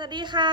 สวัสดีค่ะ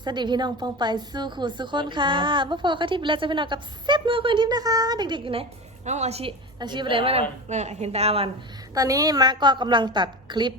สวัสดีพี่น้องปองไปสู้ขู่สู้คนค่ะเมื่อพอก็ที่เราจะพี่น้องกับเซฟเนื้อคนทิพย์นะคะ เด็กๆอยู่ไหนน้องอาชีอาชีไปไหนมาเนี่ยเออเห็นตาวัน ตอนนี้มาก็กำลังตัดคลิป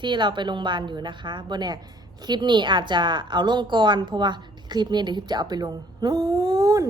ที่เราไปโรงพยาบาลอยู่นะคะบนเนี่ยคลิปนี้อาจจะเอาลงก่อนเพราะว่าคลิปนี้เดี๋ยวทิพย์จะเอาไปลงนู่น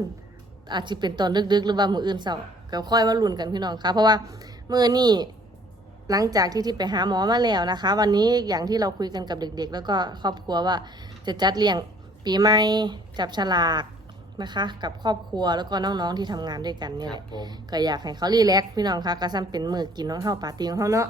อาจจะเป็นตอนดึกๆ หรือว่ามืออื่นเสาร์ก็ค่อยมาลุ้นกันพี่น้องคะเพราะว่ามือนี่ หลังจากที่ที่ไปหาหมอมาแล้วนะคะ วันนี้อย่างที่เราคุยกันกับเด็ก ๆ แล้วก็ครอบครัวว่าจะจัดเลี้ยงปีใหม่จับฉลากนะคะ กับครอบครัวแล้วก็น้องๆที่ทำงานด้วยกันเนี่คยรับผมก็อยากให้เขารีแลกซ์พี่น้องคะก็ซ้ำเป็นมือกินน้องเฮาปาร์ตี้ของเขาเนาะ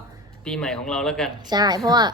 ปีใหม่ของเราแล้วกัน ใช่เพราะว่า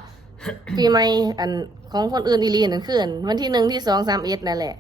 ปีใหม่อันของคนอื่นอีหลีนั่นคืออันวันที่หนึ่งที่สองสามเอ็ดนั่นแหละ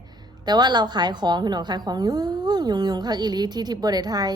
แต่ว่าเราขายของพี่น้องขายของยุ่งยุ่งยุ่งคักอีหลีที่ที่บริไทย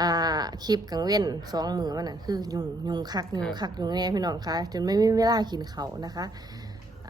อ่าคลิปกังเว้นสองมือมันน่ะคือยุ่งยุ่งคักยุ่งคักยุ่งแน่พี่น้องคะจนไม่มีเวลากินเขาวนะคะ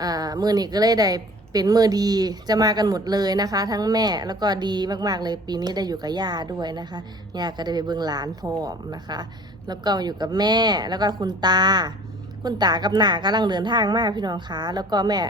อ่ามือนี้ก็เลยได้เป็นมือดีจะมากันหมดเลยนะคะ ทั้งแม่แล้วก็ดีมากๆเลยปีนี้ได้อยู่กับย่าด้วยนะคะย่าก็ได้ไปเบิ่งหลานพร้อมนะคะ แล้วก็อยู่กับแม่แล้วก็คุณตา คุณตากับหนากำลังเดินทางมาพี่น้องคะแล้วก็แม่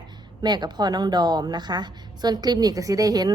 แม่กับพ่อน้องดอมนะคะ ส่วนคลิปนี้ก็สิได้เห็น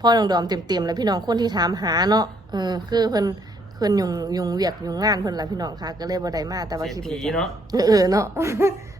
พ่อน้องดอมเต็มๆแล้วพี่น้องคนที่ถามหาเนาะเออคือเพิ่นเพิ่นยุงยุงเวียกยุงงานเพิ่นละพี่น้องคะก็เลยบ่ได้มาแต่ว่าคเศรลิษปฐีนี้ก็เนาะเออเออเนาะ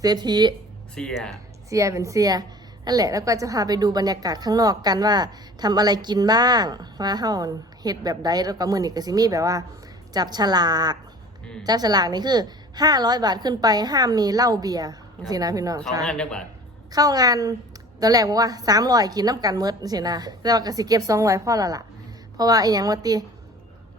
เศรษฐีเสีย เสียเป็นเสียนั่นแหละแล้วก็จะพาไปดูบรรยากาศข้างนอกกันว่าทำอะไรกินบ้างว่าเฮาเฮ็ดแบบใดแล้วก็มื้อนี้ก็สิมีแบบว่า จับฉลาก อืมจับฉลากนี่คือ 500 บาทขึ้นไปห้ามมีเหล้าเบียร์จังซี่นะพี่น้องเขาค่ะ งานจักบาทเข้างานตอนแรกบอกว่า300กินน้ำกันหมดจังซี่นะแต่ว่าก็สิเก็บ200พอและล่ะ เพราะว่าอีหยังว่าติ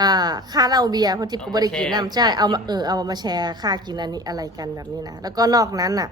อ่าค่าเหล้าเบียร์เพราะจิบก็บ่ได้กินน้ำใช่เอามาเออเอามาแชร์ค่ากินอันนี้อะไรกันแบบนี้นะแล้วก็นอกนั้นน่ะ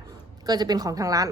ก็จะเป็นของทางร้าน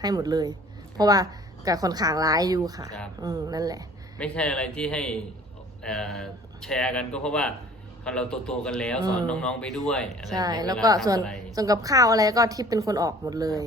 ให้หมดเลย เพราะว่ากับคนขางร้ายอยู่ค่ะ ครับ อืมนั่นแหละ ไม่ใช่อะไรที่ให้เอ่อแชร์กันก็เพราะว่าเราโตๆกันแล้วสอนอืมน้องๆไปด้วยอะไรใช่เงี้ยแล้วก็เาส่วนทำอะไรส่วนกับข้าวอะไรก็ทิปเป็นคนออกหมดเลย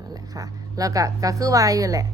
นั่นแหละค่ะ แล้วก็ก็คือวายอยู่แหละ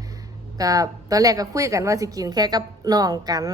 กับตอนแรกก็คุยกันว่าจะกินแค่กับน้องกัน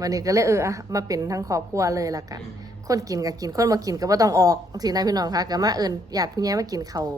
วันนี้ก็เลยเอออะมาเป็นทั้งครอบครัวเลยละกันอืมคนกินก็กินคนมากินก็บ่ต้องออกสินะพี่น้องคะก็มาเอิญญาติพี่แย่มากินเขาว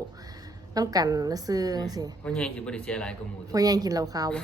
น้ำกันซื้อสิเพราะยังสิบ่ได้เสียหลายกว่าหมู่พ่อแย่กินเหล้าขาวบ่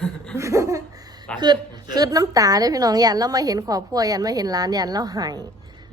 ไปคือโเคือน้ำตาเด้อพี่น้องยันเรามาเห็นครอบครัวยันมาเห็นร้านยันเราหาย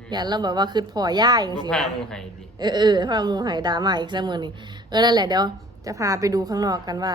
อืมยันเราแบบว่าคือพ่อย่ายจังก็ซี่พานะหมูให้ดิ เออเออพาหมูหายดราม่าอีกเสมอนี่เออนั่นแหละเดี๋ยวจะพาไปดูข้างนอกกันว่า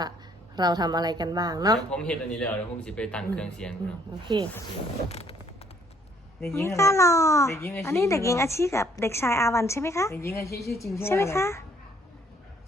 เราทำอะไรกันบ้างเนาะเดี๋ยวผมเห็นอันนี้แล้วเดี๋ยวผมสิไปตั้งเครื่องเสียงอืมเนาะโอเค เด็กหญิงนี่อะไรค่ะรอเด็กหญิงอาชีพ อันนี้เด็กหญิงอาชีกับเด็กชายอาวันใช่ไหมคะ เด็กหญิงอาชีชื่อจริงใช่ไหมอรคะ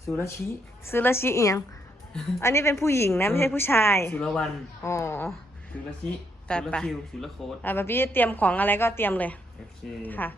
สุรชีซื้อละชีเอียง อันนี้เป็นผู้หญิงนะไม่ใช่ผู้ชาย สุรวันอ๋อ สุรชีไปสุรไป คิวสุรโคตอะแบบพี่เตรียมของอะไรก็เตรียมเลยโอเคค่ะ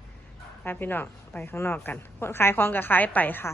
ไปพี่น้องไปข้างนอกกันคนขายของกับขายไปค่ะ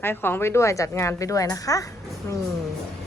ขายของไปด้วยจัดงานไปด้วยนะคะ นี่แ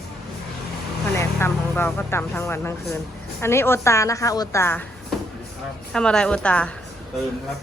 ผนกตำของเราก็ตำทั้งวันทั้งคืน อันนี้โอตานะคะ โอตาครับทำอะไรโอตา เติมครับ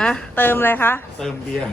ฮะเติมอะไรคะเติมเบียร์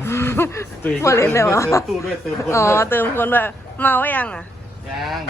ตุยพูดเล่นเลยวะเติมตู้ด้วยเติมคนอ๋อด้วยเติมคนด้วยเมายังอะยัง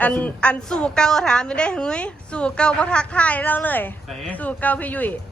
อันอันสู่เก่าถามไม่ได้เฮ้ยสู่เก่าบ่ทักทายเราเลยใส่สู่เก่าพี่ยุ้ยซ้า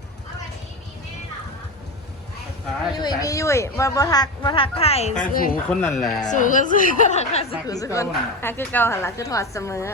ยพี่ยุ้ยพี่ยุ้ยบ่บ่ทักบ่ทักทายใส่สูงคนนั่นแหละสู่กันสู่กันทักทายสู่สู่กันทัฮักกคืคืออเก่าเก่าหันละคือถอดเสมอ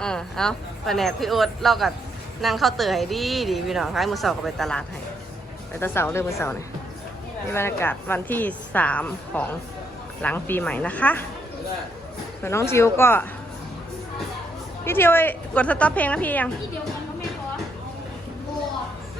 เออเอาแผนกพี่โอ๊ตเราก็นั่งเข้าเตยให้ดีดีพี่น้องท้ายมือเสาร์ก็ไปตลาดให้ไปตะเสาร์เรื่องมือเสาร์เนี่ยนี่บรรยากาศวันที่สามของหลังปีใหม่นะคะส่วนน้องทิวก็ พี่ทิวกดสต็อปเพลงนะพี่ยัง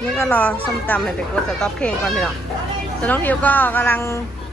นี่ก็รอส้มตำให้ไปกดสต็อปเพลงก่อนพี่น้องส่วนน้องทิวก็กำลัง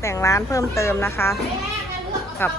แต่งร้านเพิ่มเติมนะคะ กับ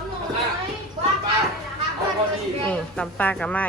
อืมตำปลากับไม่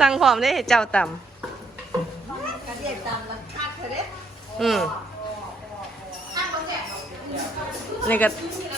สั่งพร้อมได้เจ้าตำอืมนี่ก็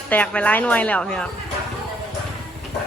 แตกไปหลายหน่วยแล้วพี่น้อง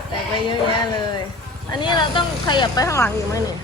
แตกไปเยอะแยะเลย อันนี้เราต้องขยับไปข้างหลังอีกไหมเนี่ย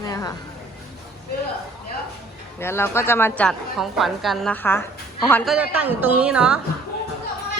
เนี่ยค่ะ เดี๋ยวเราก็จะมาจัดของขวัญกันนะคะ ของขวัญก็จะตั้งอยู่ตรงนี้เนาะ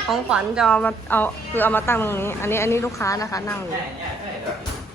ของขวัญจะเอามาเอาคือเอามาตั้งตรงนี้ อันนี้อันนี้ลูกค้านะคะ นั่งอยู่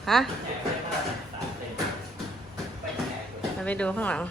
ฮะเราไปดูข้างหลัง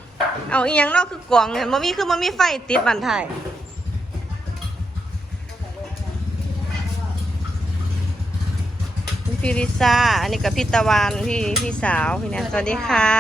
เอาอีหยังนอกคือกล่องเนี่ยมันมีคือมันมีไฟติดบันไทย พี่ลิซ่า อันนี้กับพี่ตะวันพี่พี่สาวพี่แนนสวัสดีค่ะ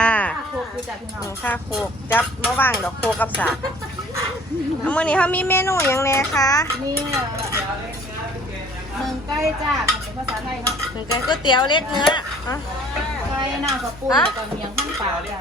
โคกคือจ้ะพี่น้หอนูงค่าโคกจับมาว่างดอกโคกกับสากเอามื่อนี้เขามีเมนูอย่างแน่คะนี่เมืองใกล้จ้าเป็นภาษาไทยเนาะเหมือนกันก๋วยเตี๋ยวเล็กเนื้ออะไก่หน้ากับปูแล้วก็เมียงข้างเปล่าจ้ะ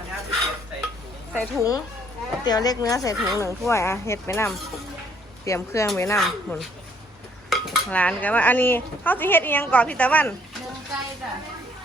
ใส่ถุงก๋วยเตี๋ยวเล็กเนื้อใส่ถุงหนึ่งถ้วยอะเฮ็ดไปนำเตรียมเครื่องไปนำหมุนร้านกันว่าอันนี้เขาสิเฮ็ดอีหยังก่อนพี่ตะวัน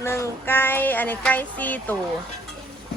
หนึ่งไก่อันนี้ไก่สี่ตัว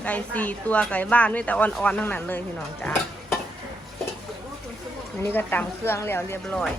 ไก่สี่ตัวไก่บ้านนี่แต่อ่อนๆทั้งนั้นเลยพี่น้องจ้าอันนี้ก็ตำเครื่องแล้วเรียบร้อย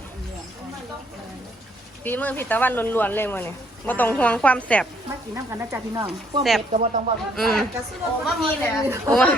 ฝีมือพี่ตะวันล้วนๆเลยวันนี้มาต้องห่วงความแสบมากินน้ำกันนะจ้ะพี่น้องพวกแซ่เผ็บดกับบ่ต้องบอกอืมกระสุนโอ้ว่ามีเลยโอ้ย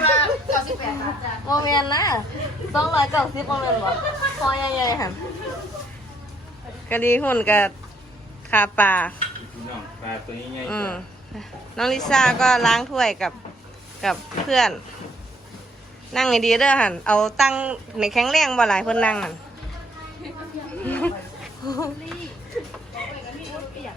เก้าสิบแปดบาทจ้ะโมเมนนะสองร้อยเก้าสิบโมเมนบ่พอใหญ่ๆค่ะกะดีหุ่นกับขาปลาพี่ น้องปลาตัวนี้ไงอืมน้องลิซ่าก็ล้างถ้วยกับกับเพื่อน นั่งให้ดีเด้อหันเอาตั้งในแข็งแรงบ่หลายเพิ่นนั่งนั่น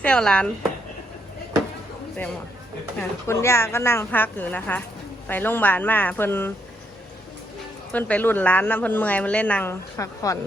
เซลร้านเต็มหมดอะคุณย่าก็นั่งพักอยู่นะคะ ไปโรงพยาบาลมาเพิ่นเพิ่นไปรุ่นร้านนะเพิ่นเมื่อยมันเล่นนั่งพักผ่อน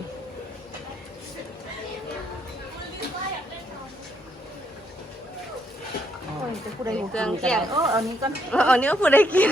จะพูดอะไรเครื่องเคียงโอ้เอานี้ก่อนอันนี้ก็พูดได้กิน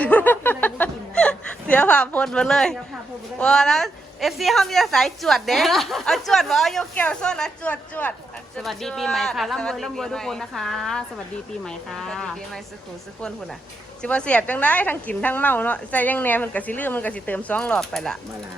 เสียผ่าพดมาเลยเดี๋ยวพาพูดไปได้ว่าแล้วเอฟซีเขามีแต่สายจวดเด้เอาจวดบ่เอายกแก้วโซนนะจวดจวด สวัสดีปีใหม่ค่ะร่ำรวยร่ำรวยทุกคนนะคะ สวัสดีปีใหม่ค่ะสวัสดีปีใหม่สุขุมสุขคนพุ่นน่ะสิบ่เสียบจังได้ทั้งกินทั้งเมาเนาะใส่ยังแหน่มันก็สิลืมมันก็สิเติมสองรอบไปละเมื่อไหร่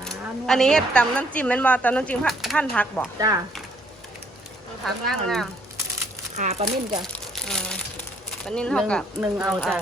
อันนี้เฮ็ดตำน้ำจิ้มแม่นบ่ตำน้ำจิ้มท่านพักบ่จ้าพักงามงามขาปลานิ่มจ้ะ ๆอืมปานนี้เฮาก็หนึ่งเอาจ้ะ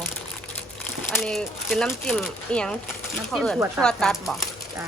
อันนี้เป็นน้ำจิ้มอีหยังน้ำเขาจิ้มเอิ้นถั่วถั่วตัตัดดบ่จ้า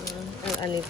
อืมเอออันนี้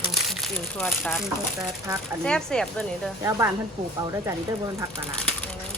อืมน้ำจิ้มถั่วตัดเป็นถั่วตัดพักอันแซ่นี้บเสียบตัวนี้เด้อแล้วบ้านท่านปลูกเอาได้จ้ะนี่เด้อบนผักตลาดอืม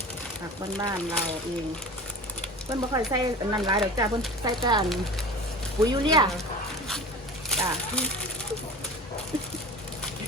ผักบ้านๆเราเองเพิ่นบ่ค่อยใส่อันนั้นหลายดอกจ้าเพิ่นใส่แต่อันปุ๋ยยูเรียจ้าพี่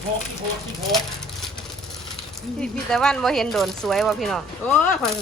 พี่ แต่วันบ่เห็นโดนสวยว่ะพี่น้องโอ้ยข่อย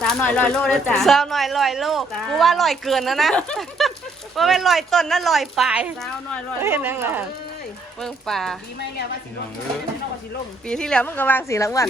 สาวน้อยลอยโลได้อจ้าสาวน้อยลอยโลกจ้ากูว่าลอยเกินนะนะว่าเป็นลอยต้นนะลอยปลาย สาวน้อยลอยเห็นยังไงเอ้ยเมืองป่าดีไหมแล้วว่าสิลงไม่ต้องว่าสิลงปีที่แล้วมันก็วางสีละอ้วัน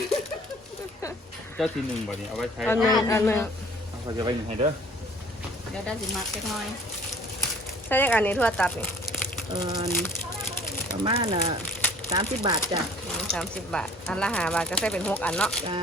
เจ้าทีหนึ่งบ่นี้เอาไว้ใช้อันหนึงอันหนึงเอาเขาจะไว้หนึ่งให้เด้อเดี๋ยวได้สิมักเล็กน้อยใช่ยังอันนี้ทั่วตัดนี่เออประมาณน่ะ สามสิบบาทจ้ะสามสิบบาท อันละหาบาทก็ใส่เป็นหกอันเนาะจ้า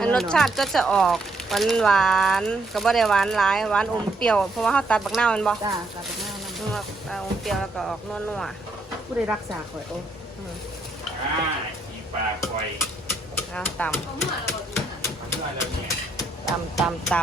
อันรสชาติก็จะออกหวานหวานๆก็บ่ได้หวานหลายหวานอมเปรี้ยวเพราะว่าเขาตัดบักหน้าวมันบ่จ้ากลับไปหน้านั่นมันว่าเอาอมเปรี้ยวแล้วก็ออกนัวผู้ได้รักษาข่อยโอ้ๆอืมอ่าขี่ปลาคอยเอาตำเมื่อแล้วเนี่ยตำตำตำ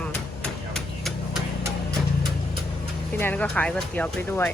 พี่แนนก็ขายก๋วยเตี๋ยวไปด้วย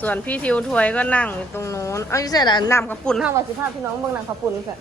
ส่วนพี่ทิวถวยก็นั่งอยู่ตรงนู้น เอ้าอยู่ใช่ละนำขับปุ่นห้าวันสิบห้าพี่น้องเบิ่งนำขับปุ่นใช่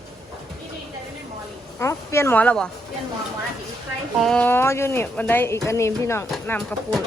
อ๋อเปลี่ยนหมอแล้วบ่เปลี่ยนหมอหมอสิใกล้อ๋ออยู่นี่มันได้อีกอันนี้พี่น้องนำขับปุ่น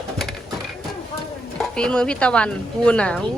ฝีมือพี่ตะวันพูนอะอู้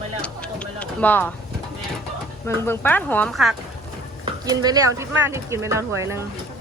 ไปแล้วต้มไปแล้วบ่เบิ่งเบิ่งป้านหอมคัก กินไปแล้วทิพมากที่กินไปแล้วถ้วยหนึง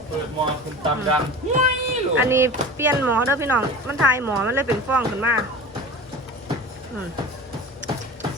เปิดหมอคุณตำดังไม่รู้อันนี้เปลี่ยนหมอเด้อพี่น้อง มันทายหมอมันเลยเป็นฟ้องขึ้นมาอืม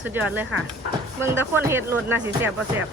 สุดยอดเลยค่ะเบิ่งแตะคนเฮ็ดรถน่าสิแซ่บบ่แซ่บ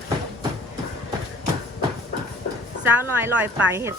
สาวน้อยลอยไปเฮ็ด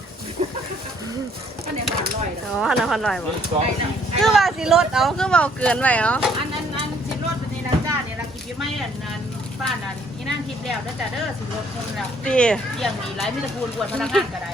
อันนี้หอมลอยแล้วอ๋อนครลอยบ่เบิ่งสองสี่คือว่าสิลดเอาคือเว้าเกินไว้เอาอันนั้นอันสิรถเป็นนี่ละจ้าเนี่ยละคิดยังไม่อันนั้นป้านอันนี่นั่งคิดแล้วแล้วจ้าเด้อสิรถคนแล้วติเที่ยงนี่ไรมิตรภูลอวดพนักงานก็ได้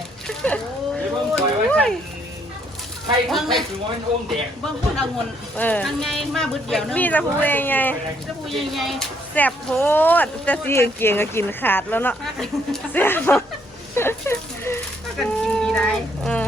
เดี๋ยวเบิ่งคอยไว้ ใส่ใครใครถือว่าเป็นองค์แดงเบิ่งพูดเอาเงินเออทั้งไงมาบึดเดียวนึงมีแตะพูเองไง จะพูยังไงแซ่บโพดแต่สิเกียงก็กินขาดแล้วเนาะแซ่บถ้ากันกินดีได้เออ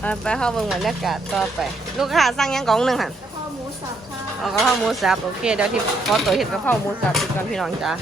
เอาไปเข้าเบิ่งบรรยากาศต่อไป ลูกค้าสั่งหยังกล่องหนึ่งค่ะกะเพราหมูสับค่ะกะเพราหมูสับโอเคเดี๋ยวที่ขอตัวเห็ดกะเพราหมูสับติดกันพี่น้องจ้า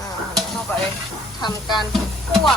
อ่าเข้าไปทำการคั่ว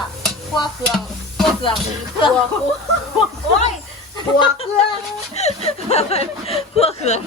คั่วเครื่องคั่ วเครื่องคั่วคั่วโอ้ยคั่วเครื่องคั่วเครื่อง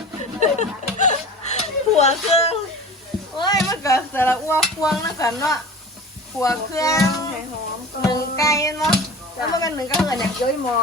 คั่วเครื่องโอ้ยมันก็สรอัวกควงนะกันเนาะขัวเครื่องให้หอมหนึ่งไก่เนาะแล้วมันเป็นหนึ่งก็เหินอย่างย้อยมอ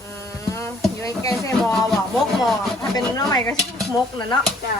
อืมย้อยไก่ใส่มอบอกมกมอถ้าเป็นน้องใหม่ก็มกนะเนาะจ้า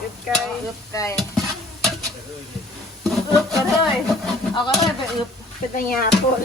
อึบไก่อึบไก่อึบกระเทยเอากระเทยไปอึบ เป็นตะยาปน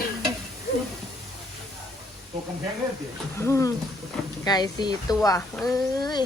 ตัวกำแพงเนี่ยสิอืมไก่สี่ตัว เอ้ย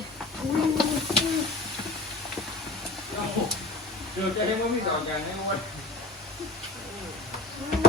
เดี๋ยวจะให้มันมีสองกันให้มัน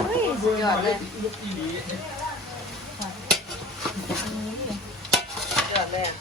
เฮ้ยสุดยอดเลยลูกอีหลีสุดยอดเลยอะ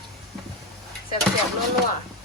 แซ่บแซ่บๆนัวๆ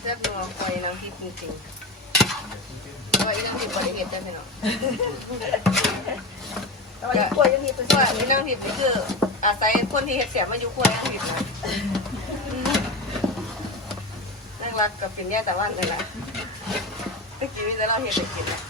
แซ่บนัวไฟน้ำพริกจริงๆเพราะ ว่าอีน้ำพริกบริเวณได้ไหมเนาะแต่ว่าอีกกล้วยจะมีเป็นเพราะว่าอีน้ำพริกนี่คือ อาศัยคนที่เฮ็ดเสียมาอยู่ครัวน้ำพริกนะนั่งรักกับเป็นแย่แต่ว่าเลยล่ะตะกี้มีแต่เราเฮ็ดแต่กินนะ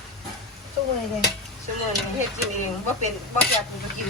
ตู้เลยเลยชั่วโมงหนึงเฮ็ดกินเองว่าเป็นว่าแซ่บกูก็กิน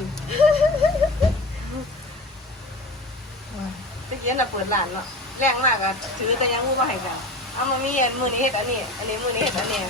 ตะกี้น่ะเปิดร้านเนาะแรงมากอะถือแต่ยังรู้ว่าให้กัน เอามามีอันมื้อนี้เฮ็ดอันนี้ อันนี้มื้อนี้เฮ็ดอันนี้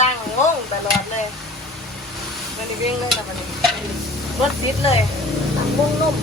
ตั้งงงตลอดเลยมันนี่เว้งเลยนะมันนี้รถติดเลยตังบุ้งนุ่ม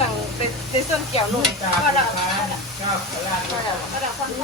ตั้งเป็นเป็นส่วนเกี่ยวนุ่มจ้าก็จ้าแล้วจ้าขลาดก็แล้วกระดาษควันไฟ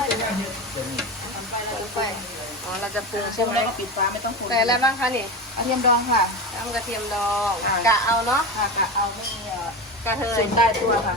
ปรุงไปอ๋อเราจะปรุงใช่ใช่ไหไหมมก็ปิดฟ้าไม่ต้องคนใส่อะไรบ้างคะนี่กระเทียมดองค่ะน้ำกระเทียมดองค่ะกะเอาเนาะค่ะกะเอาไม่เอ่อกระเทยสุดได้ตัวค่ะ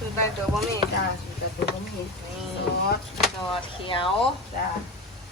สุดได้ตัวบะหมี่จ้าสุดได้ตัวก็มีนี่ซอสซ อสเขียวจ้า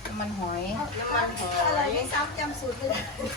น้ำมันหอยน้ำมันหอย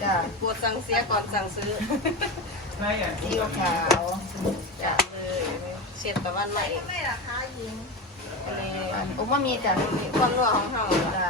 จ้าปวดสั่งเสียก่อนสั่งซื้อใช่อะซีอิ๊วขาวจ้ะเลยเช็ดตะวันใหม่ไม่ราคายิงอันนี้อันอุมามีจ้ะมีความนัวของเฮาจ้า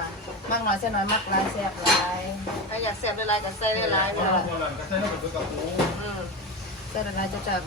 มากน้อยเส้นน้อยมากหลายแซ่บหลายถ้าอยากแซ่บได้หลายก็ใส่ได้หลายคนี่นแหละละคนละก็ใช้ให้มันตัวกับปูอืมแต่ละลายจะจับ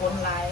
คนหลาย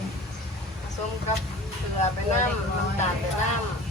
ผสมกับเกลือไปน้ำน้ำตาลไปน้ำ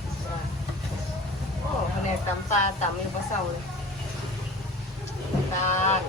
โอ้คะแนนตำปลาตำมีปลาเศร้าเลยน้ำตาล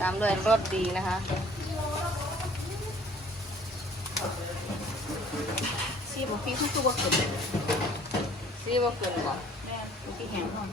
ตามด้วยรสดีนะคะซีบพี่ทุกตัวขึ้นซีบ่เกินบ่แม่พี่แข็งหน่อย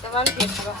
แต่ว่ามันเผ็ดบ่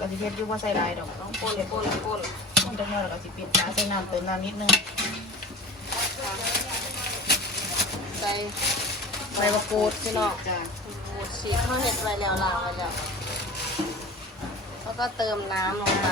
ก็สิเฮ็ดอยู่ว่าใส่หลายดอกต้องป่นป่นป่น มันจะเงาแล้วก็สิปิดตาใส่น้ำเติมน้ำนิดนึงใส่ใส่มะกรูดพี่น้องจ้าหมูชีสเขาเห็ดไว้แล้วล้างไว้แล้ว แล้วก็เติมน้ำลงไป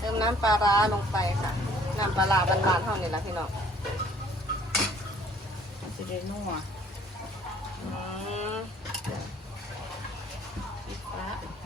เติมน้ำปลาร้าลงไปค่ะ น้ำปลาร้าบานๆเท่านี้แหละพี่น้องสิได้นัวอืมปิ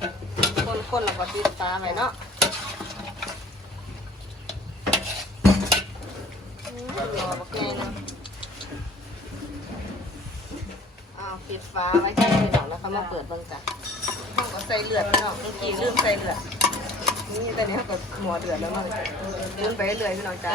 ดฟ้าคนๆแล้วก็ติดตาไว้เนาะอืมรอบักแน่เนาะอ้าวปิดฟ้าไว้แค่พี่น้องแล้วเขามาเปิดเบิ่งจ้ะห้องก็ใส่เลือดพี่น้องเมื่อกี้ลืมใส่เลือด นี่แต่เนี้ยก็หมอเดือดแล้วมั้งยืนไปเรื่อยๆพี่น้องจ้า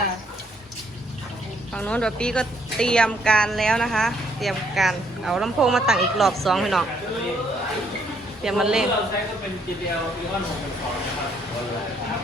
ฝั่งโน้นแบบปี้ก็เตรียมการแล้วนะคะ เตรียมการ เอาลำโพงมาตั้งอีกรอบสองพี่น้อง เตรียมมันเล่งเราใช้ก็เป็น GTL ที่ว่าหนุ่มเป็นของนะครับ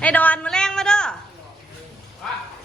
ให้ดอนมาแรงมาเด้อ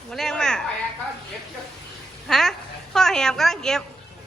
มาแรงมาฮะพ่อแหบกำลังเก็บ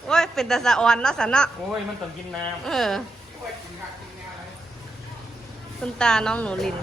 โอ้ยเป็นตาสะอ่อนเนาะสันเนาะโอ้ยมันต้องกินน้เออคุณตาน้องหนูลิน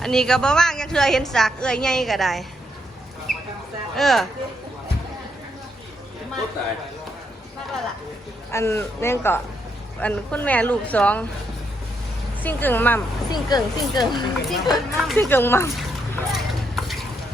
อันนี้ก็บ่ว่างยังเธอเห็นสากเอ้ยใหญ่ก็ได้ เออำก็ตายอันเล่นเกาะ อันคุณแม่ลูกสองซิ่งเกิงมัมซิ่งเกิงซิ่งเกิงซิ่งเกิงมัมซิ่งเกิงมัม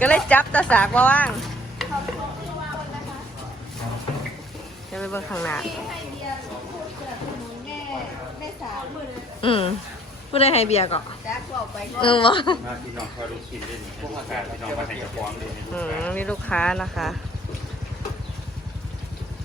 ก็เลยจับตาสากว่าว่างจะไปเบิ่งข้างหน้าอืมผู้ได้ให้เบียร์ก่อนจ้าก็เอาไปเออวะมาพี่น้องคอยดูกินด้วยนี่พวกอากาศพี่น้องมาให้กระป๋องเลยอืมมีลูกค้านะคะ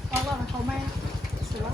เพราะว่ามันเขาไม่สุดแล้ว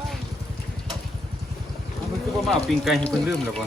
มันคือว่ามาเอาปิ้งไก่ให้เพิ่นลืมแล้วบ่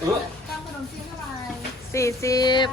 เออสี่สิบ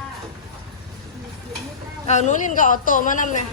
เอาหนูลินก็เอาโตมานำเลย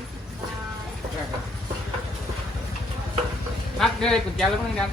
นักเลยกุญแจแล้วมั้งนัก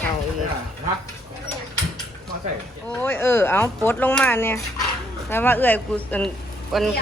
เขาอีกนักมาใส่โอ้ยเออเอาปลดลงมาเนี่ยแปลว่าเอื่อยกู อันอัน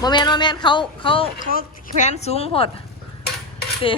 โมเมนต์โมเมนต์เขาเขาเขาแขวนสูงพดสิ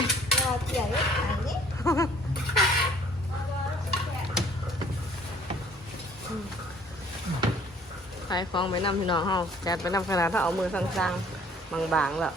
ขายของไปนำพี่น้องเฮาแกะไปนำขนาดถ้าเอามือสั่งๆบางๆแล้ว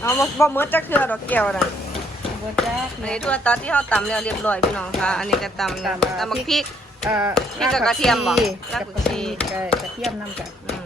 เอาบ่บ่มืดจะคือดอกแก้วน่ะ บ่จักอันนี้ทั่วตัดที่เขาตำแล้วเรียบร้อยพี่น้องค่ะ อันนี้ก็ตำตำอ่าตำบักพริกเอ่อนี่กับกระเทียมบ่รารากกผัผักกชีชีกับกระเทียมน้ำจ้ะอืม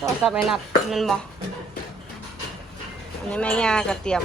ก็จะไปนัดมันบ่อันนี้แม่ย่ากระเทียม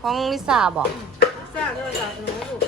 ของลิซ่าบ่ทราบด้วยจ้ะหนูลูก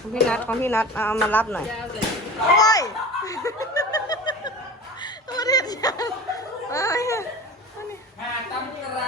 ของพี่นัทของพี่นัทเอามารับหน่อยโอ้ยตัว เด็ดยังเอ้ยหาตำอะไร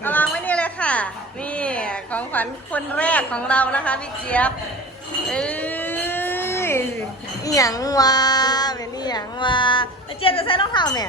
เอาวางไว้นี่เลยค่ะ นี่ของขวัญคนแรกของเรานะคะพี่เจี๊ยบเอ้ยอหย่างวะเป็นอหย่างวะไอเจี๊ยบจะใส่รองเท้าไหม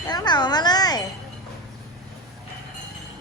ใส่รองเท้ามาเลย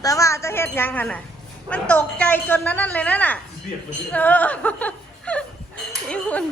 แต่ว่าจะเฮ็ดยังหันน่ะมันตกใจจนนั้นนั่นเลยนั่นน่ะเออนี่คุณ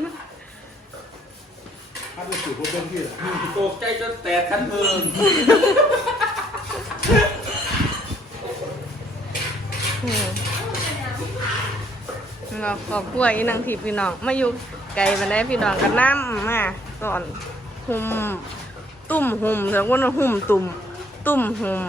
ตกใจจนแตกคันเพิงอืมเราขอบครัวอีนางทิพย์พี่น้องมาอยู่ไกลมาได้พี่น้องกันน้ำมาก่อนหุ่มตุ่มหุ่มเถอะว่าหุ่มตุ่มตุ่มหุ่ม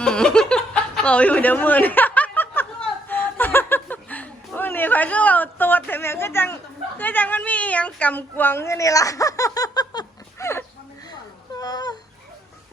อืมบอกอยู่เดี๋ยวมือเนี่มือนี่คอยก็เอาตัวแต่แม่ก็จัง ก็จังมันมีอหยังกำกวงอยู่นี่ล่ะ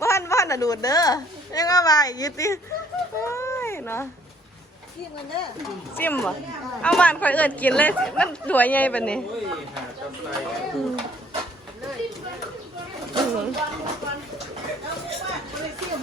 บ้านบ้านอะดูดเด้อยังเอาไปอีกอยึดติโอ้ยเนาะซิมบ่เอาบ้านคอยเอิดกินเลย มันสวยใหญ่ปานนี้โอ้ยหาตำไรอืม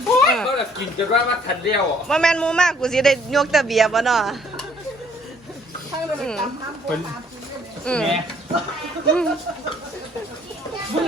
โอ้ยเขาแบบกินจนว่ามาทันเดียวอะบ่แม่นหมูมากกูสิได้ยกแตะเบียร์บ่เนาะอืมเป็ นอืมแหม่มึง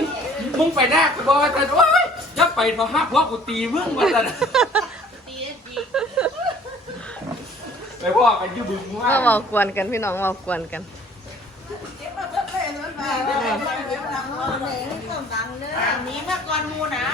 มึงไปหน้ากูบอกว่าแต่โอ้ยอย่าไปเพราะห้าพ่อกูตีมึงมาแต่ไปพ่อกันอยืบึงมึงมาเว้ากวนกันพี่น้องเว้ากวนกัน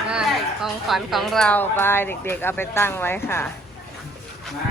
อ่าของขวัญของเราไปเด็กๆเอาไปตั้งไว้ค่ะนะ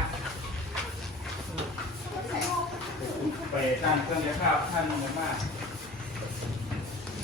ไปตั้งเครื่องเลี้ยงข้าวท่านมามาก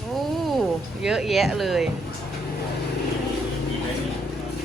โอ้เยอะแยะเลย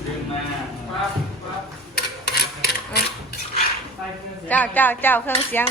ดึงมาปั๊บปั๊บอะใส่เครื่องเสียงเจ้าเจ้าเจ้าเครื่องเสียง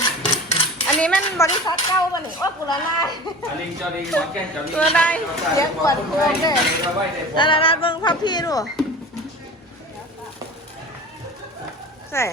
อันนี้แมันบริษัทเก่าป่ะนี่ว่ากุละนายอลิงจอลิงหมอนแก่นจอลิงตัวใดเสียงปวดโคนเด้เอาไว้ได้ดาราดาเบิ่งพับพี่ดูใส่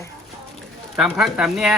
ตามพักตามเนี่ย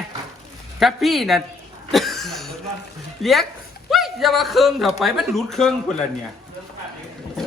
ครับพี่น่ะ เลี้ยงเว้ยอย่ามาเครื่องเถอะไปมันหลุดเครื่องคนละเนี่ย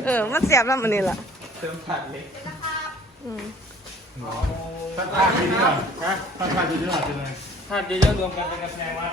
เออ มันเสียบแล้วมันนี่ล่ะเติมผัดเล็กอืมถ้าผัดทีนี้ก่อนฮะถ้าผัดทีนี้ก่อนเป็นไงผัดเยอะๆรวมกันเป็นกระแพงวัด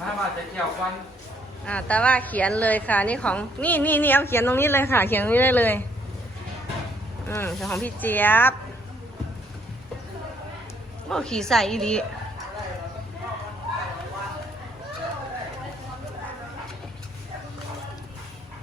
ถ้ามาจะเกี่ยวกันอ่า แต่ว่าเขียนเลยค่ะ นี่ของ นี่นี่นี่เอาเขียนตรงนี้เลยค่ะ เขียนตรงนี้ได้เลย อืมเป็นของพี่เจี๊ยบโอ้ขี่ใส่อีดี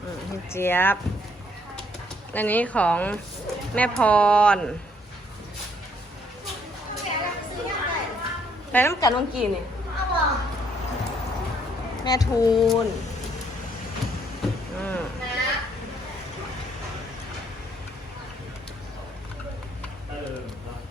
อืม พี่เจี๊ยบ อันนี้ของแม่พร ไปน้ำกันวันกี่นี่แม่ทูนอืม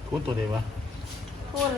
คุณตัวเดียววะคุณ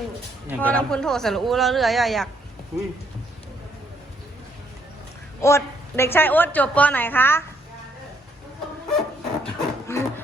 พอน้ำคุณโทรสรุอูแล้วเรือย่อยยักษ์อุ้ยโอด เด็กชายโอ๊ตจบปอไหนคะ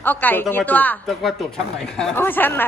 เอาไก่ต้องกี่มาจตัวบต้องมาจบชั้นไหนครับเอาชั้นไหน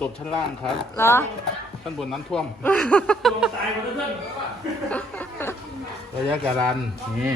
จบชั้นล่างครับเหรอ ชั้นบนน้ำท่วมระยะการันนี่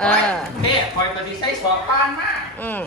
เออเนี่ยคอยตอนนี้ใช้สอบปานมากอืม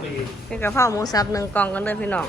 นดีเป็นกะเพราหมูสับหนึ่งกล่องกันเลยพี่น้อง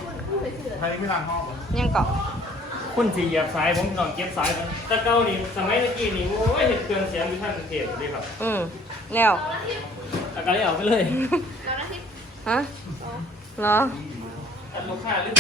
ไทยไม่ล้างห้องยังกล่อง คุณสีเหยียบสายผมพี่น้องเก็บสายกันแต่เก่านี่สมัยเมื่อกี้นี่โอ้ยเห็นเครื่องเสียงอยู่ท่านกรุงเทพเลยครับอืมแล้วอากาศเลยเอาไปเลยฮะเหรออันลูกค้าหรือ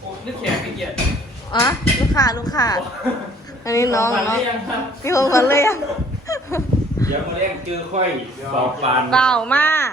โอ้นึกแขกไม่เกียดอะลูกค้าลูกค้าอันนี้น้องฟันเนาะหรือยังครับพี่คงคนเลยอะเดี๋ยวมาเรียกเจอค่อยสอบปานเบามาก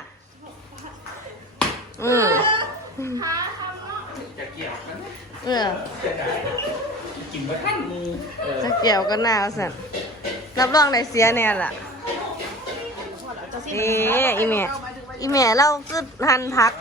อืมจะเกี่ยวกันเออจะได้ กินมาท่านมูเออจะเกี่ยวก็น่าเอาสันรับรองได้เสียแน่ล่ะเอ๊ะอีแม่อีแม่เราคือหันพัก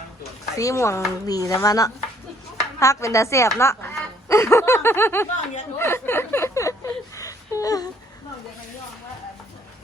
สีม่วงดีแต่ว่าเนาะพักเป็นตาเสียบเนาะ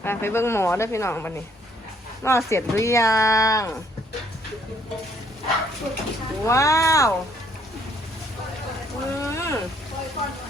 ไปไปเบิ่งหมอเด้อพี่น้องบัดนี้หมอเสร็จหรือยัง ว้าว อืมน่า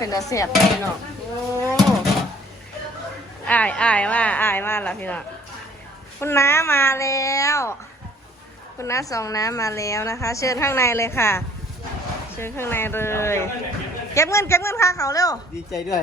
เป็นตาเสียบพี่น้องโอ้อายอายมาอายมาแล้วพี่น้องคุณน้ามาแล้ว คุณน้าสองน้ามาแล้วนะคะ เชิญข้างในเลยค่ะ เชิญข้างในเลย เก็บเงินเก็บเงินค่าเขาเร็ว ดีใจด้วย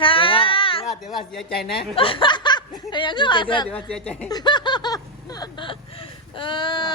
ค่ะ แต่ว่าแต่ว่าแต่ว่าเสียใจนะเฮ้ยดีคือใจว่าด้วยแต่ว่าเสียใจเออ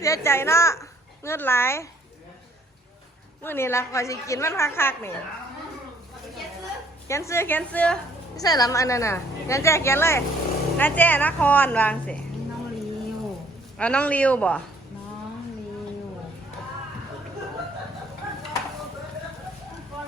เสียใจเนาะเงือดไหลมื่อนี้ละคอยสิกินมันคักๆนี่ เขียนซื้อเขียนซื้อไม่ใช่ลำอันนั้นน่ะงั้นแจ้เขียนเลยนาแจ้นครวางสิน้องริวเอาน้องริวบ่น้องริว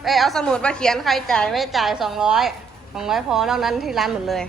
ไปเอาสมุดมาเขียนใครจ่ายไม่จ่ายสองร้อยสองร้อยพอนอกนั้นที่ร้านหมดเลย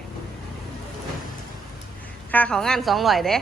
ค่าเขางานสองร้อยเด้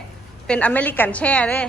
เป็นอเมริกันแช่เด้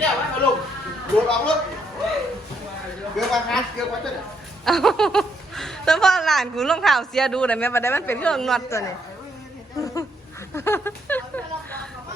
นี่นี่แหละว่ามาลงโดดออกรถเกือบวันงานเกือบวันเจ้าเนี่ยเอาแต่พอหลานกูลงข่าวเสียดูหน่อยแม่บัดได้มันเป็นเครื่องนวดตัวนี้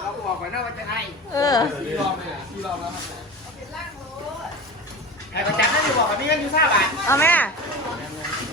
เราบอกไปนะว่าจะให้เออสี่รอบเลยอะสี่รอบแล้วครับไอ้ประจักษ์นั่นอยู่บอกกับนี่กันอยู่ทราบอะเอาแม่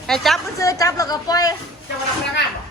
ให้จับก็ซื้อจับแล้วก็ปล่อยเจ้ามาทำพนักงานเหรอ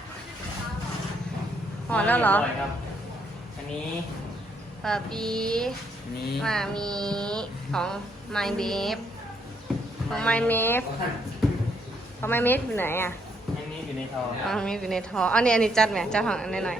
หอแล้วเหรอครับอันนี้ปาปีอันนี้มามีของ My Babe ของ My m a p ของ My m a p อยู่ไหนอะอันนี้อยู่ในทองอ๋อมีอยู่ในท้ออันนี้อันนี้จัดไหมจัดของอันนี้หน่อย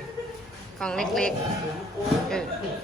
กล่องเล็กๆเออนี่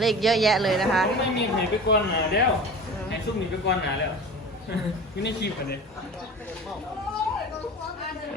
เลขเยอะแยะเลยนะคะ ไม่มีหนีไปก่อนหนาแล้วไอ้ซุ่มหนีไปก่อนหนาแล้วไม่ได้คีบกันเลย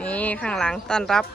นี่ข้างหลังต้อนรับ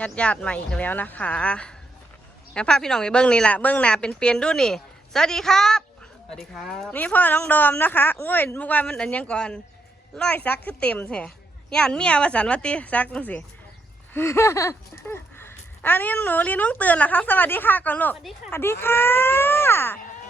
ญาติญาติๆมาอีกแล้วนะคะ แล้วพาพี่น้องไปเบิ้งนี่แหละเบิ้งหนาเป็นเปลี่ยนๆดูนี่ สวัสดีครับ สวัสดีครับนี่พ่อน้องดอมนะคะโอ้ยเมื่อวานมันอันยังก่อนร้อยซักคือเต็มแท้ย่านเมียว่าสันวัติซักจังสิ อันนี้หนูลินเพิ่งตื่นเหรอคะสวัสดีค่ะก่อนลูกสวัสดีค่ะ สวัสดีค่ะ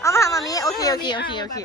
เอามาหามามีโอเคโอเคโอเคโอเค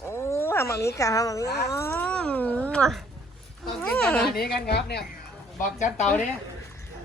โอ้หามามีค่ะหามามีอืมต้องกินขนาดนี้กันครับเนี่ย บอกจันเตาเนี่ย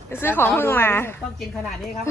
ไปซื้อของเพิ่งมา ต้องกินขนาดนี้ครับ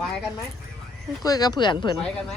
วันนี้ไหวกันไหมคุยกับเพื่อนเพื่อนไหวกันไหม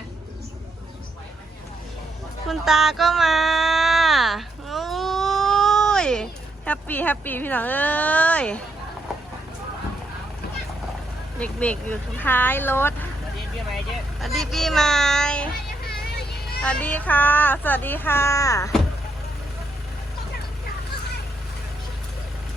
คุณตาก็มา โอ้ย แฮปปี้แฮปปี้พี่น้องเอ้ย เด็กๆอยู่ท้ายรถ สวัสดีพี่ใหม่เจ๊สวัสดีปีใหม่ สวัสดีค่ะ สวัสดีค่ะ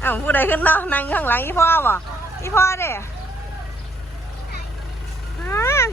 อ้าวผู้ใดขึ้นเนาะนั่งอยู่ข้างหลังอีพ่อบ่อีพ่อเด้อ่า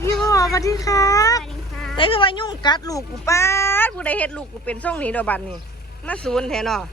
พี่พ่อสวัสดีครับได้คือว่ายุ่งกัดลูกกูป้าดผู้ใดเฮ็ดลูกกูเป็นส่งนี้ดอกบัดนี่มาศูนย์แท้เนาะ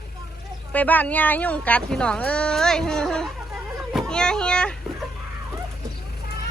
ไปบ้านยายยุ่งกัดพี่น้องเอ้ยฮึ่มๆเฮียเฮีย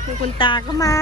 คือคุณตาก็มา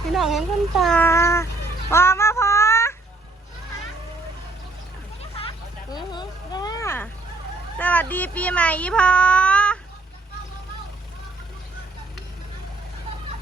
พี่น้องเห็นคุณตาพอมาพออือหือจ้าสวัสดีปีใหม่อีพอ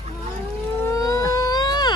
อืม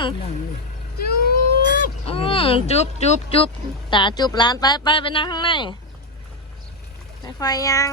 จุ๊บอืม จุ๊บจุ๊บจุ๊บตาจุ๊บร้านไปไปไปนั่งข้างในไปไฟยัง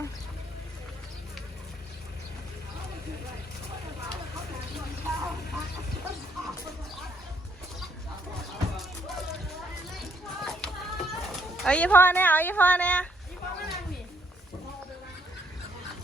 เอาอีพ่อเนี่ยเอาอีพ่อเนี่ย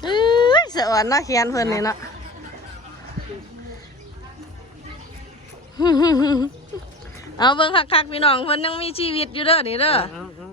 เอ้ยเสียอ่อนเนาะเขียนเพิ่นนี่เนาะ เอาเบิ่งคักๆพี่น้องเพิ่นยังมีชีวิตอยู่เด้อนี่เด้อ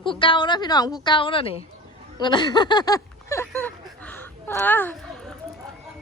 ผู้เก่าเด้อพี่น้องผู้เก่าเด้อนี่เพิ่นน่ะอะ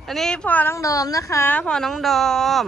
อันนี้พ่อน้องดอมนะคะพ่อน้องดอม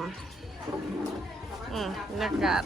อืมบรรยากาศ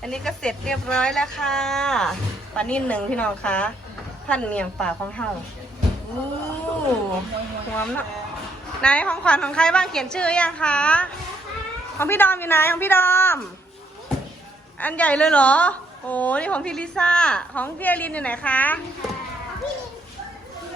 อันนี้ก็เสร็จเรียบร้อยแล้วค่ะปลานิ่นหนึ่งพี่น้องคะท่านเมียงป่าของเฮาอู้หอมเนาะ ไหนของขวัญของใครบ้างเขียนชื่อยังคะ ของพี่ดอมอยู่ไหนของพี่ดอม อันใหญ่เลยเหรอ โอ้นี่ของพี่ลิซ่า ของพี่อลินอยู่ไหนคะ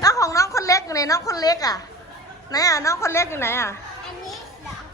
แล้วของน้องคนเล็กอยู่ไหนน้องคนเล็กอะ ไหนอะน้องคนเล็กอยู่ไหนอะ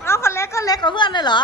น้องคนเล็กก็เล็กกว่าเพื่อนเลยเหรอ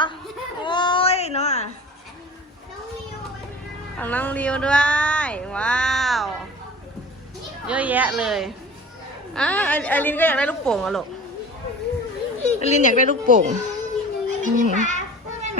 โอ้ยน้องอะของน้องริวด้วย ว้าว เยอะแยะเลยอะออลินก็อยากได้ลูกโป่งอะลูก อลินอยากได้ลูกโป่งอืม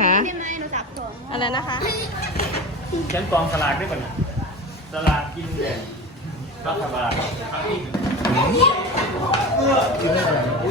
หาอะไรนะคะ เขียนกองสลากได้ป่ะเนี่ยสลากกินแบ่งรัฐบาล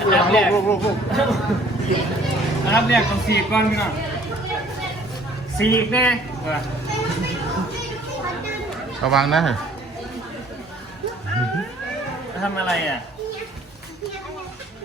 อันดับแรกลูกลูกลูกอันดับแรกต้องสีกก่อนพี่น้องสีกแน่ว่ะระวังนะทำอะไรอะ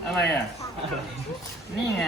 อะไรอะ นี่ไง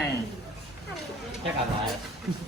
แค่อะไร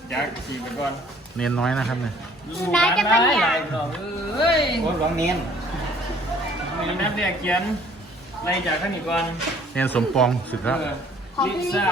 อยากสีไปก่อนเนียนน้อยนะครับเนี่ยน้าจะปัญญาพี่น้องเอ้ยโอ้ยร้องเนียนอันดับแรกเขียนไล่จากข้างนี้ก่อนเนียนสมปองสุดแล้วเออลิซ่า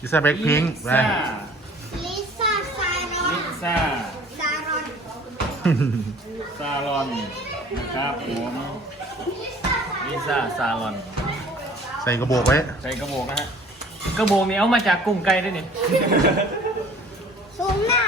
ลิซ่าแบล็คพิงค์ไปลิซ่าลิซ่าซารอนลิซ่าซารอนซาลอนนะครับผมลิซ่าซาลอนใส่กระบอกไว้ ใส่กระโบกนะฮะกระโบกนี้เอามาจากกลุ่มไก่ด้วยนี่ ซูมได้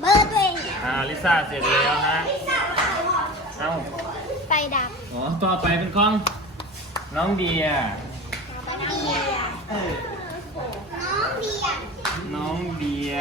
เบอร์ตัวเองอ่าลิซ่าเสร็จแล้วฮะเอ้าไฟดับอ๋อต่อไปเป็นของน้องเดียน้องเบียร์น้องเดีย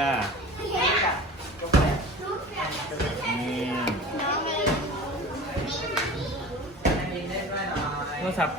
นี่น้องเบียร์โทรศัพท์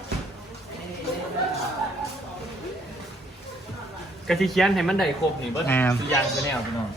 กะทิเขียนให้มันได้ครบนี่เบิดแม่นสี่อย่างคือแนวพี่น้อง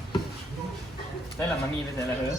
ได้หลัมันมีไปเสร็จแล้วเออ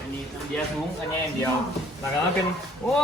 อันนี้น้ำเดียสูงอันนี้อันเดียวแล้วก็มาเป็นโอ้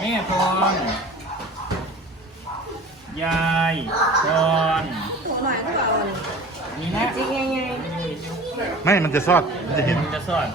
แม่พรยายพรตัวหน่อยก็เอาเลยนี่นะจริงไงไงไม่มันจะซอดมันจะเห็นมันจะสอน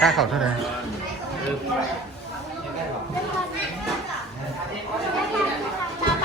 ค่าเข่าเท่าไหร่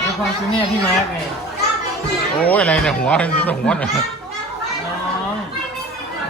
แล้วความคือแม่พี่แม็กไง โอ้ยอะไรเนี่ยหัวอะไรนี่ตัวหัวเนี่ยน้อง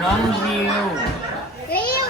น้องวิวเร็ว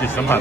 จิตสัมผัส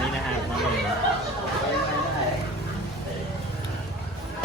นี่นะฮะน้องวิว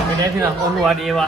เป็นไงพี่น้องโอนหัวดีวะ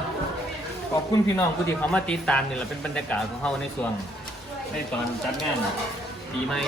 ขอบคุณพี่น้องผู้ที่เขามาติดตามนี่แหละเป็นบรรยากาศของเขาในส่วนในตอนจัดงานปีใหม่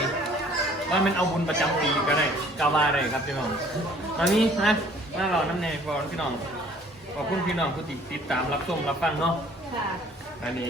ว่ามันเอาบุญประจำปีก็ได้กาว่าได้ครับพี่น้องมานี้นะมาเราน้ำแน่พอพี่น้อง ขอบคุณพี่น้องผู้ที่ติดตามรับชมรับฟังเนาะค่ะ อันนี้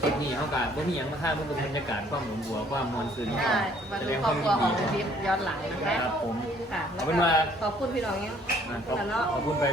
คลิปนี้เขากาบ่มีหยังมาค่าเพื่อเป็นบรรยากาศความหนุนบัวความมวลซื่นได้มาดูครอบครัวของคุณทิพย์ย้อนหลังนะคะครับผม ค่ะแล้วเอาเป็นก็ว่าขอบคุณพี่น้องยังอะขขอบนาดเนาะขอบคุณไป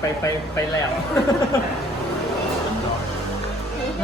ไปไปไปแล้ว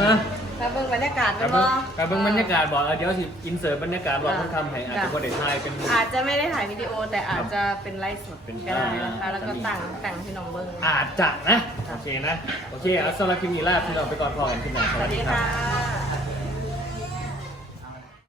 นะ แต่เบิ่งบรรยากาศกกัระนเบื้บ่องกระเบื้องบรรยากาศบอกเออเดี๋ยวสิอินเสิร์ตบรรยากาศบอกคนทำให้อาจจะบ่ได้ถ่ายเป็น อาจจะไม่ได้ถ่ายวิดีโอแต่อาจจะเป็นไลฟ์สดเป็นก็ได้นะคะอ่าแล้วก็ตั้งตั้งพี่น้องเบิ่งอาจจะนะ โอเคนะ โอเคเอาสำหรับคลิปนี้ลาพี่น้องไปก่อนพอกันคลิปหน้าสสวัวัสสดีดีครัค่บะ